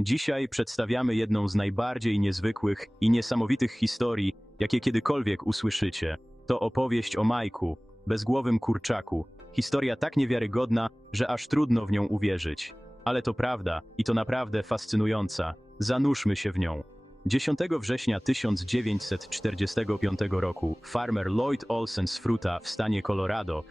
Dzisiaj przedstawiamy jedną z najbardziej niezwykłych i niesamowitych historii, jakie kiedykolwiek usłyszycie. To opowieść o Majku, bezgłowym kurczaku. Historia tak niewiarygodna, że aż trudno w nią uwierzyć. Ale to prawda i to naprawdę fascynująca. Zanurzmy się w nią. 10 września 1945 roku farmer Lloyd Olsen z Fruta w stanie Colorado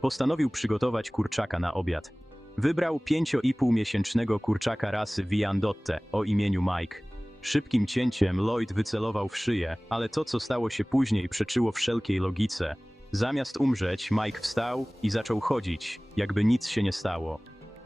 postanowił przygotować kurczaka na obiad. Wybrał 5,5 miesięcznego kurczaka rasy Viandotte o imieniu Mike. Szybkim cięciem Lloyd wycelował w szyję, ale to, co stało się później, przeczyło wszelkiej logice. Zamiast umrzeć, Mike wstał i zaczął chodzić, jakby nic się nie stało.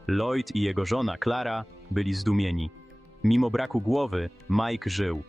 Lloyd i jego żona Clara byli zdumieni. Mimo braku głowy, Mike żył.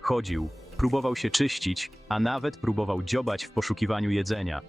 Chodził, próbował się czyścić, a nawet próbował dziobać w poszukiwaniu jedzenia.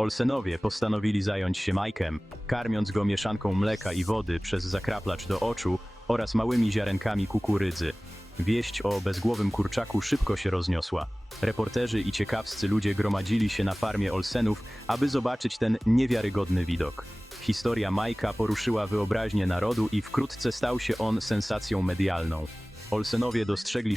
Olsenowie postanowili zająć się Mike'em, karmiąc go mieszanką mleka i wody przez zakraplacz do oczu oraz małymi ziarenkami kukurydzy. Wieść o bezgłowym kurczaku szybko się rozniosła. Reporterzy i ciekawscy ludzie gromadzili się na farmie Olsenów, aby zobaczyć ten niewiarygodny widok. Historia Majka poruszyła wyobraźnię narodu i wkrótce stał się on sensacją medialną. Olsenowie dostrzegli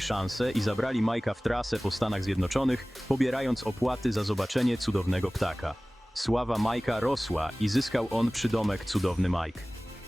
szansę i zabrali Majka w trasę po Stanach Zjednoczonych, pobierając opłaty za zobaczenie cudownego ptaka. Sława Majka rosła i zyskał on przydomek Cudowny Mike.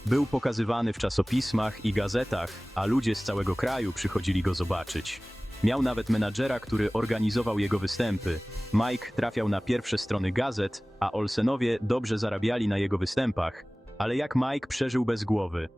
Był pokazywany w czasopismach i gazetach, a ludzie z całego kraju przychodzili go zobaczyć. Miał nawet menadżera, który organizował jego występy. Mike trafiał na pierwsze strony gazet, a Olsenowie dobrze zarabiali na jego występach. Ale jak Mike przeżył bez głowy?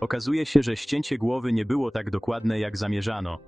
Okazuje się, że ścięcie głowy nie było tak dokładne, jak zamierzano.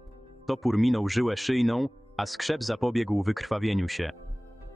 Topór minął żyłę szyjną, a skrzep zapobiegł wykrwawieniu się.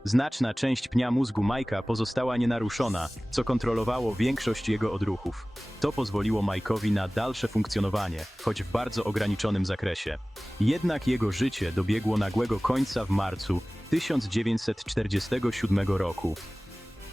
Znaczna część pnia mózgu Majka pozostała nienaruszona, co kontrolowało większość jego odruchów. To pozwoliło Majkowi na dalsze funkcjonowanie, choć w bardzo ograniczonym zakresie. Jednak jego życie dobiegło nagłego końca w marcu 1947 roku.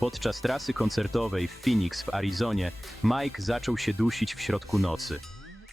Podczas trasy koncertowej w Phoenix w Arizonie Mike zaczął się dusić w środku nocy.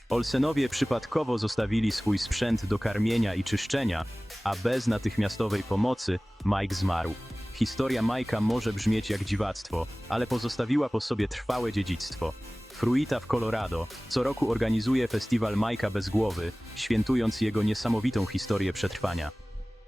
Olsenowie przypadkowo zostawili swój sprzęt do karmienia i czyszczenia, a bez natychmiastowej pomocy Mike zmarł. Historia Majka może brzmieć jak dziwactwo, ale pozostawiła po sobie trwałe dziedzictwo. Fruita w Colorado co roku organizuje festiwal Majka bez głowy, świętując jego niesamowitą historię przetrwania.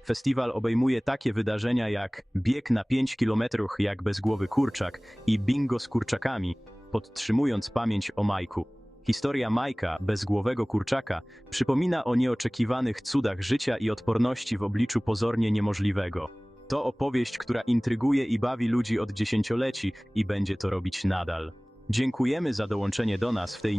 Festiwal obejmuje takie wydarzenia jak bieg na 5 km jak bezgłowy kurczak i bingo z kurczakami, podtrzymując pamięć o Majku. Historia Majka, bezgłowego kurczaka, przypomina o nieoczekiwanych cudach życia i odporności w obliczu pozornie niemożliwego. To opowieść, która intryguje i bawi ludzi od dziesięcioleci i będzie to robić nadal. Dziękujemy za dołączenie do nas w tej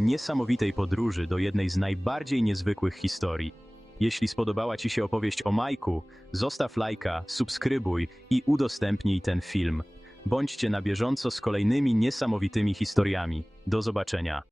niesamowitej podróży do jednej z najbardziej niezwykłych historii. Jeśli spodobała Ci się opowieść o Majku, zostaw lajka, subskrybuj i udostępnij ten film. Bądźcie na bieżąco z kolejnymi niesamowitymi historiami. Do zobaczenia.